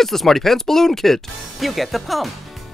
It's the Smarty Pants Balloon Kit. You get the pump.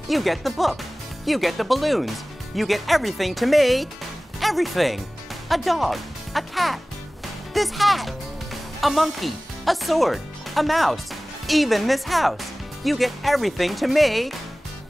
You get the book. You get the balloons. You get everything to make everything. A dog, a cat, this hat, a monkey, a sword, a mouse, even this house. You get everything to make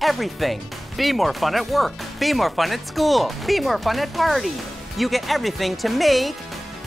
everything. Be more fun at work. Be more fun at school. Be more fun at party. You get everything to make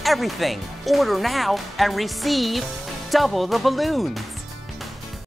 everything. Order now and receive double the balloons.